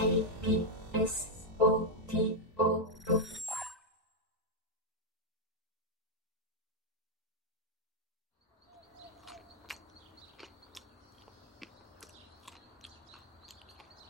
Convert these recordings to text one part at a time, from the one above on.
KBS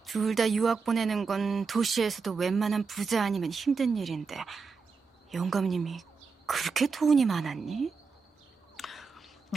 둘다 유학 보내는 건 도시에서도 웬만한 부자 아니면 힘든 일인데 영감님이 그렇게 돈이 많았니?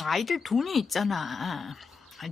아이들 돈이 있잖아.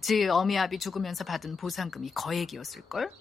지 어미 아비 죽으면서 받은 보상금이 거액이었을걸?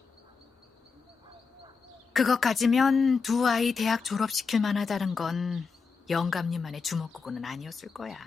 그것 가지면 두 아이 대학 졸업시킬 만하다는 건 영감님만의 주먹구구는 아니었을 거야.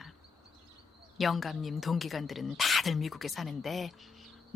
영감님 동기간들은 다들 미국에 사는데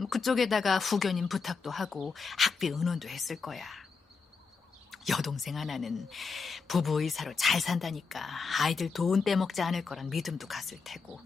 그쪽에다가 후견인 부탁도 하고 학비 은원도 했을 거야. 여동생 하나는 부부 의사로 잘 산다니까 아이들 돈 떼먹지 않을 거란 믿음도 갔을 테고.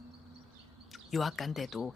유학 간데도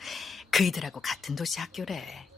그이들하고 같은 도시 학교래.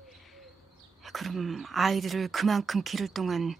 그럼 아이들을 그만큼 기를 동안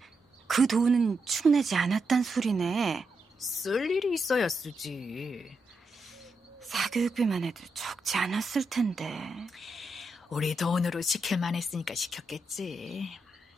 그 돈은 축내지 않았단 소리네. 쓸 일이 있어야 쓰지. 사교육비만 해도 적지 않았을 텐데. 우리 돈으로 시킬만 했으니까 시켰겠지.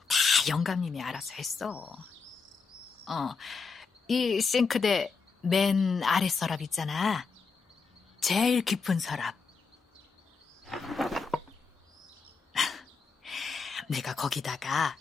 다 영감님이 알아서 했어. 어, 이 싱크대 맨 아래 서랍 있잖아. 제일 깊은 서랍. 내가 거기다가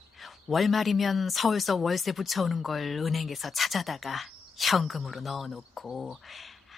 월말이면 서울서 월세 붙여오는 걸 은행에서 찾아다가 현금으로 넣어놓고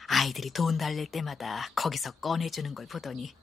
아이들이 돈 달랠 때마다 거기서 꺼내주는 걸 보더니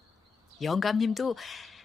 영감님도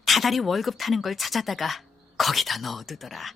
다달이 월급 타는 걸 찾아다가 거기다 넣어두더라.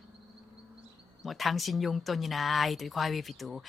뭐 당신 용돈이나 아이들 과외비도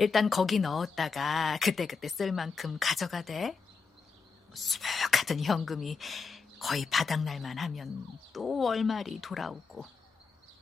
일단 거기 넣었다가 그때그때 쓸 만큼 가져가대. 수북하던 현금이 거의 바닥날만 하면 또 월말이 돌아오고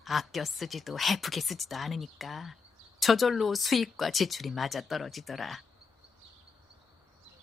아껴 쓰지도 해프게 쓰지도 않으니까 저절로 수입과 지출이 맞아 떨어지더라.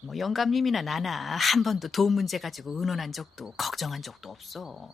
뭐 영감님이나 나나 한 번도 돈 문제 가지고 의논한 적도 걱정한 적도 없어.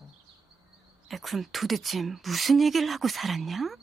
그럼 도대체 무슨 얘기를 하고 살았냐?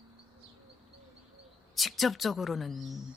직접적으로는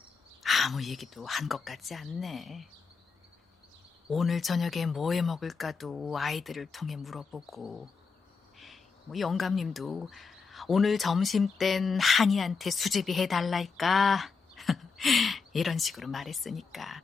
아무 얘기도 한 것 같지 않네. 오늘 저녁에 뭐 해 먹을까도 아이들을 통해 물어보고, 뭐 영감님도 오늘 점심 땐 한이한테 수제비 해달랄까? 이런 식으로 말했으니까.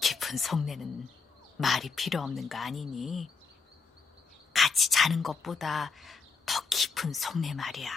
깊은 속내는 말이 필요 없는 거 아니니? 같이 자는 것보다 더 깊은 속내 말이야.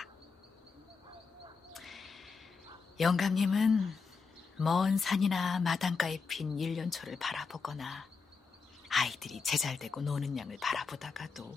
영감님은 먼 산이나 마당가에 핀 일년초를 바라보거나 아이들이 제잘되고 노는 양을 바라보다가도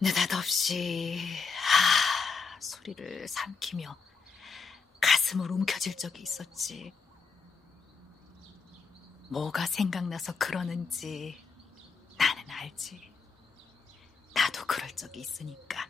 느닷없이 아 소리를 삼키며 가슴을 움켜쥘 적이 있었지. 뭐가 생각나서 그러는지 나는 알지. 나도 그럴 적이 있으니까.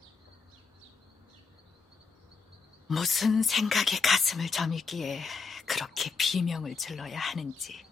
무슨 생각에 가슴을 저미기에 그렇게 비명을 질러야 하는지.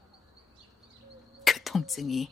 그 통증이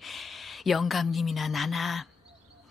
영감님이나 나나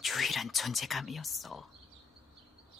유일한 존재감이었어.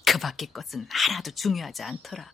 그 밖의 것은 하나도 중요하지 않더라.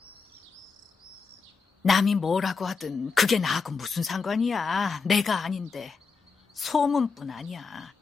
남이 뭐라고 하든 그게 나하고 무슨 상관이야. 내가 아닌데. 소문뿐 아니야.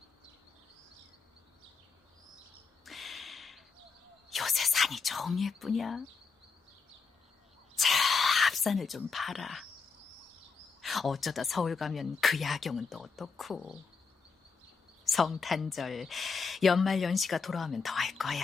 요새 산이 좀 예쁘냐? 저 앞산을 좀 봐라. 어쩌다 서울 가면 그 야경은 또 어떻고. 성탄절, 연말 연시가 돌아오면 더 할 거야.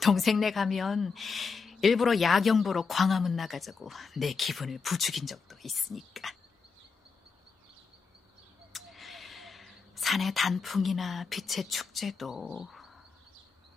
동생네 가면 일부러 야경 보러 광화문 나가자고 내 기분을 부추긴 적도 있으니까. 산의 단풍이나 빛의 축제도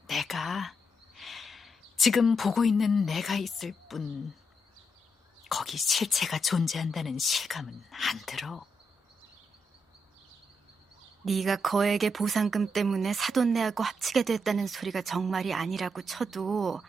내가 지금 보고 있는 내가 있을 뿐 거기 실체가 존재한다는 실감은 안 들어. 네가 거액의 보상금 때문에 사돈네하고 합치게 됐다는 소리가 정말이 아니라고 쳐도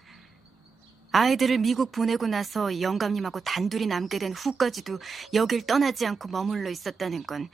아이들을 미국 보내고 나서 영감님하고 단둘이 남게 된 후까지도 여길 떠나지 않고 머물러 있었다는 건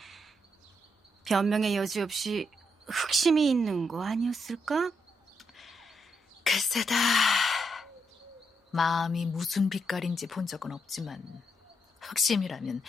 변명의 여지 없이 흑심이 있는 거 아니었을까? 글쎄다. 마음이 무슨 빛깔인지 본 적은 없지만 흑심이라면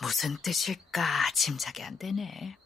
무슨 뜻일까 짐작이 안 되네.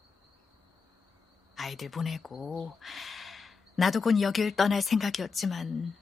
아이들 보내고 나도 곧 여길 떠날 생각이었지만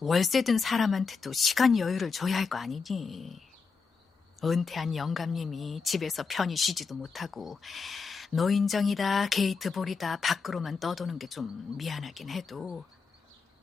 월세 든 사람한테도 시간 여유를 줘야 할 거 아니니. 은퇴한 영감님이 집에서 편히 쉬지도 못하고 노인정이다 게이트볼이다 밖으로만 떠도는 게 좀 미안하긴 해도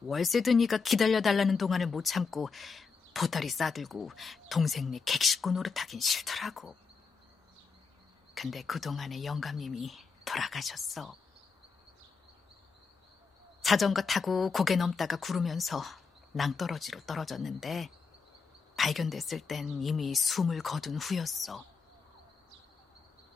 월세 드니까 기다려달라는 동안을 못 참고 보따리 싸들고 동생네 객식구 노릇하긴 싫더라고. 근데 그동안에 영감님이 돌아가셨어. 자전거 타고 고개 넘다가 구르면서 낭떠러지로 떨어졌는데 발견됐을 땐 이미 숨을 거둔 후였어.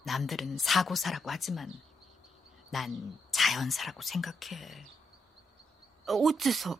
남들은 사고사라고 하지만 난 자연사라고 생각해. 어째서?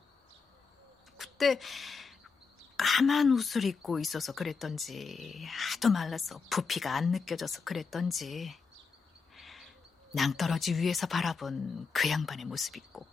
그때 까만 옷을 입고 있어서 그랬던지 하도 말라서 부피가 안 느껴져서 그랬던지 낭떠러지 위에서 바라본 그 양반의 모습이 꼭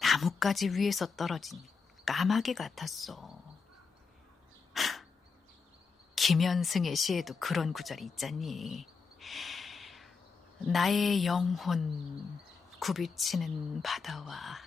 나뭇가지 위에서 떨어진 까마귀 같았어. 김현승의 시에도 그런 구절이 있잖니. 나의 영혼 굽이치는 바다와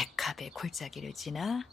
백합의 골짜기를 지나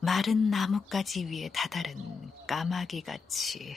마른 나뭇가지 위에 다다른 까마귀 같이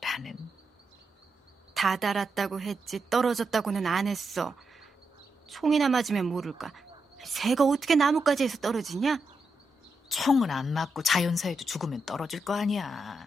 라는 다달았다고 했지 떨어졌다고는 안 했어. 총이나 맞으면 모를까. 새가 어떻게 나뭇가지에서 떨어지냐? 총은 안 맞고 자연사에도 죽으면 떨어질 거 아니야.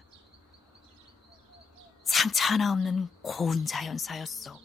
상처 하나 없는 고운 자연사였어.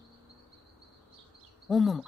어머머,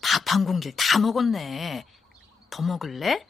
밥 한 공기를 다 먹었네. 더 먹을래?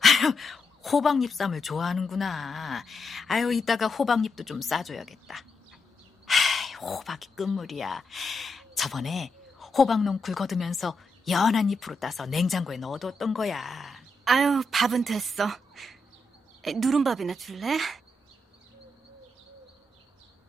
아유, 호박잎 쌈을 좋아하는구나. 아유, 이따가 호박잎도 좀 싸줘야겠다. 하이, 호박이 끝물이야. 저번에 호박농쿨 거두면서 연한 잎으로 따서 냉장고에 넣어뒀던 거야. 아유, 밥은 됐어. 에, 누른밥이나 줄래?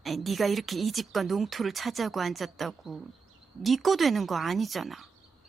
에, 네가 이렇게 이 집과 농토를 차지하고 앉았다고 네 거 되는 거 아니잖아.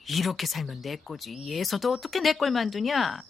이렇게 살면 내 거지. 얘서도 어떻게 내 걸 만드냐?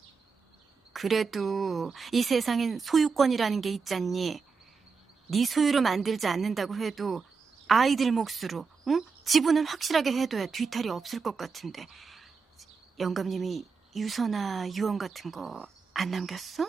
그래도 이 세상엔 소유권이라는 게 있잖니. 네 소유로 만들지 않는다고 해도 아이들 몫으로 응? 지분을 확실하게 해둬야 뒤탈이 없을 것 같은데 영감님이 유서나 유언 같은 거 안 남겼어?